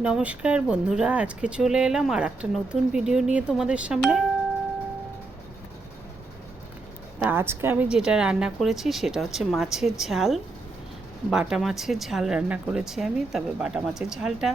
নমস্কার বন্ধুরা, আজকে চলে এলাম আর একটা নতুন ভিডিও নিয়ে তোমাদের সামনে। তা আজকে আমি যেটা রান্না করেছি সেটা হচ্ছে মাছের ঝাল। বাটা মাছের ঝাল রান্না করেছি আমি, তবে বাটা মাছের ঝালটা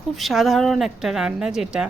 খুব সাধারণ একটা রান্না যেটা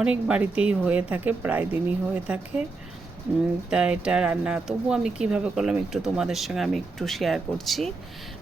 অনেক বাড়িতেই হয়ে থাকে, প্রায় দিনই হয়ে থাকে। তা এটা রান্না তবু আমি কীভাবে করলাম একটু তোমাদের সঙ্গে আমি একটু শেয়ার করছি।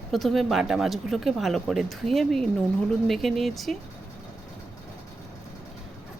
প্রথমে বাটা মাছগুলোকে ভালো করে ধুয়ে আমি নুন হলুদ মেখে নিয়েছি।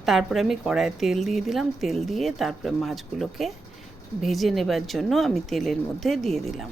তারপরে আমি কড়াইয়ে তেল দিয়ে দিলাম। তেল দিয়ে তারপরে মাছগুলোকে ভেজে নেবার জন্য আমি তেলের মধ্যে দিয়ে দিলাম।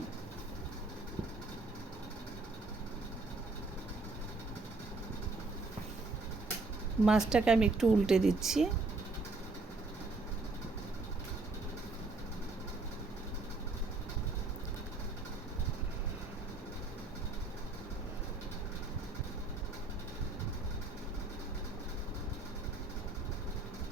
মাছটাকে আমি একটু উল্টে দিচ্ছি।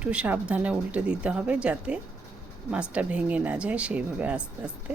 একটু সাবধানে উল্টে দিতে হবে যাতে মাছটা ভেঙে না যায় সেইভাবে আস্তে আস্তে।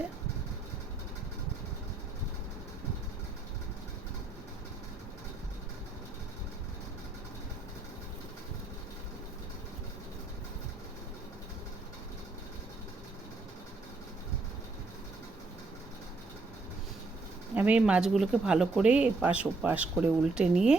আমি এই মাছগুলোকে ভালো করে এপাশ ওপাশ করে উল্টে নিয়ে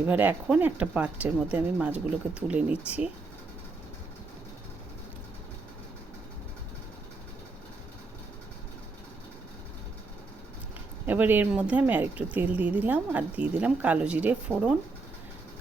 এবারে এখন একটা পাত্রের মধ্যে আমি মাছগুলোকে তুলে নিচ্ছি। এবার এর মধ্যে আমি আর একটু তেল দিয়ে দিলাম আর দিয়ে দিলাম কালো জিরে ফোড়ন।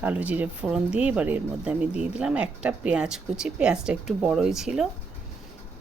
কালো জিরে ফোড়ন দিয়ে এবার এর মধ্যে আমি দিয়ে দিলাম একটা পেঁয়াজ কুচি। পেঁয়াজটা একটু বড়ই ছিল।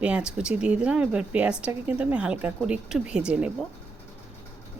পেঁয়াজ কুচি দিয়ে দিলাম। এবার পেঁয়াজটাকে কিন্তু আমি হালকা করে একটু ভেজে নেব।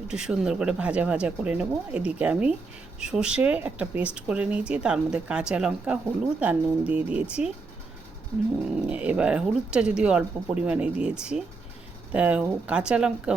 একটু সুন্দর করে ভাজা ভাজা করে নেব। এদিকে আমি সর্ষে একটা পেস্ট করে নিয়েছি। তার মধ্যে কাঁচা লঙ্কা, হলুদ আর নুন দিয়ে দিয়েছি। এবার হলুদটা যদি অল্প পরিমাণে দিয়েছি। তা কাঁচা লঙ্কা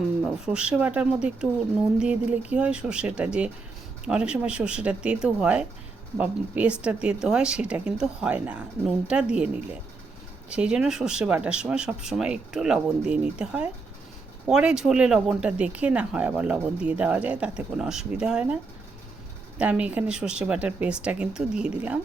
সর্ষে বাটার মধ্যে একটু নুন দিয়ে দিলে কি হয়? সর্ষেটা যে অনেক সময় সর্ষেটা তেতো হয় বা পেস্টটা তেতো হয়, সেটা কিন্তু হয় না। নুনটা দিয়ে নিলে। সেই জন্য সর্ষে বাটার সময় সব সময় একটু লবণ দিয়ে নিতে হয়। পরে ঝোলে লবণটা দেখে না হয় আবার লবণ দিয়ে দেওয়া যায়, তাতে কোনো অসুবিধা হয় না। তা আমি এখানে সর্ষে বাটার পেস্টটা কিন্তু দিয়ে দিলাম।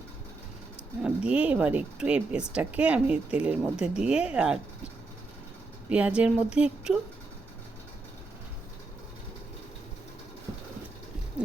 দিয়ে এবার একটু এই পেস্টটাকে আমি তেলের মধ্যে দিয়ে আর পেঁয়াজের মধ্যে একটু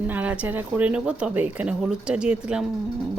নাড়াচাড়া করে নেব। তবে এখানে হলুদটা দিয়ে দিলাম,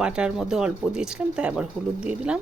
বাটার মধ্যে অল্প দিয়েছিলাম, তাই আবার হলুদ দিয়ে দিলাম।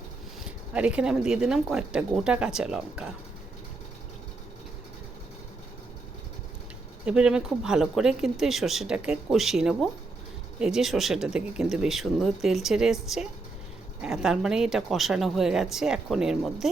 আর এখানে আমি দিয়ে দিলাম কয়েকটা গোটা কাঁচা লঙ্কা। এবার আমি খুব ভালো করে কিন্তু এই সর্ষেটাকে কষিয়ে নেব। এই যে সর্ষেটা থেকে কিন্তু বেশ সুন্দর তেল ছেড়ে এসছে। তার মানে এটা কষানো হয়ে গেছে। এখন এর মধ্যে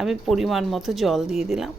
আমি পরিমাণ মতো জল দিয়ে দিলাম।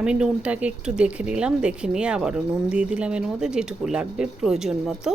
আমি নুনটাকে একটু দেখে নিলাম, দেখে নিয়ে আবারও নুন দিয়ে দিলাম এর মধ্যে, যেটুকু লাগবে প্রয়োজন মতো।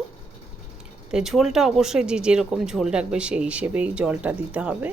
তো ঝোলটা অবশ্যই যে যেরকম ঝোল রাখবে সেই হিসেবেই জলটা দিতে হবে।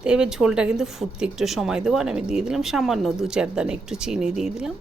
তো এবার ঝোলটা কিন্তু ফুটতে একটু সময় দেবো, আর আমি দিয়ে দিলাম সামান্য দু চার দানা একটু চিনি দিয়ে দিলাম।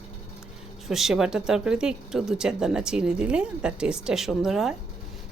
সর্ষে বাটার তরকারিতে একটু দু চার দানা চিনি দিলে তার টেস্টটা সুন্দর হয়।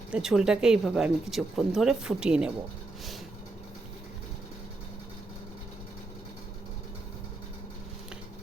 তা ঝোলটাকে এইভাবে আমি কিছুক্ষণ ধরে ফুটিয়ে নেব।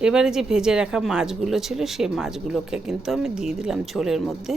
এবারে যে ভেজে রাখা মাছগুলো ছিল সেই মাছগুলোকে কিন্তু আমি দিয়ে দিলাম ঝোলের মধ্যে।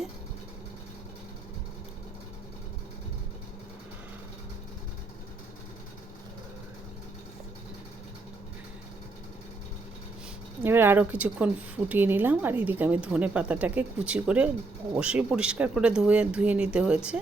এবার আরও কিছুক্ষণ ফুটিয়ে নিলাম, আর এদিকে আমি ধনে পাতাটাকে কুচি করে অবশ্যই পরিষ্কার করে ধুয়ে ধুয়ে নিতে হয়েছে।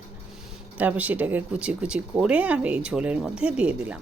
তারপর সেটাকে কুচি কুচি করে আমি এই ঝোলের মধ্যে দিয়ে দিলাম।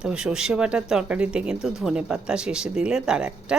তবে সর্ষে বাটার তরকারিতে কিন্তু ধনে পাতা শেষে দিলে তার একটা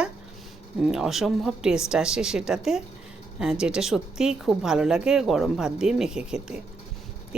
অসম্ভব টেস্ট আসে সেটাতে যেটা সত্যিই খুব ভালো লাগে গরম ভাত দিয়ে মেখে খেতে।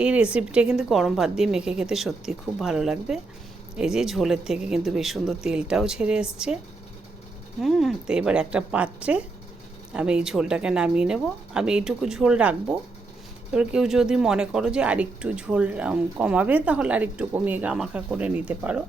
এই রেসিপিটা কিন্তু গরম ভাত দিয়ে মেখে খেতে সত্যি খুব ভালো লাগবে। এই যে ঝোলের থেকে কিন্তু বেশ সুন্দর তেলটাও ছেড়ে এসছে। হুম, তো এবার একটা পাত্রে আমি এই ঝোলটাকে নামিয়ে নেব। আমি এইটুকু ঝোল রাখব। এবার কেউ যদি মনে করো যে আরেকটু ঝোল কমাবে, তাহলে আরেকটু কমিয়ে গামাখা করে নিতে পারো।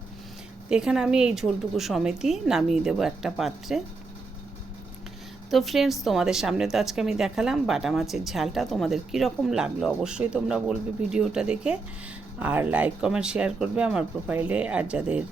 তো এখানে আমি এই ঝোলটুকু সমেতই নামিয়ে দেবো একটা পাত্রে। তো ফ্রেন্ডস তোমাদের সামনে তো আজকে আমি দেখালাম বাটা মাছের ঝালটা, তোমাদের কীরকম লাগল অবশ্যই তোমরা বলবে ভিডিওটা দেখে। আর লাইক কমেন্ট শেয়ার করবে আমার প্রোফাইলে আর যাদের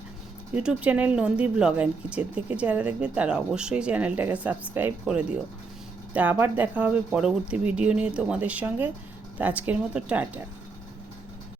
YouTube channel Nandi blog and kitchen থেকে যারা দেখবে তারা অবশ্যই চ্যানেলটাকে সাবস্ক্রাইব করে দিও। তা আবার দেখা হবে পরবর্তী ভিডিও নিয়ে তোমাদের সঙ্গে। তা আজকের মতো, টাটা।